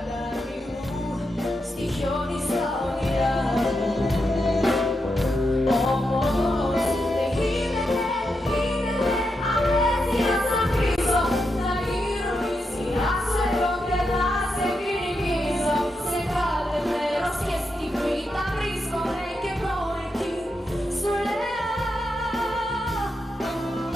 Hello.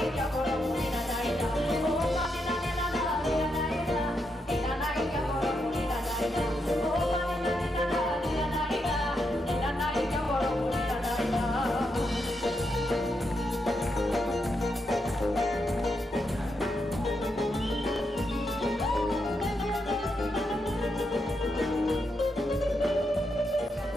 You.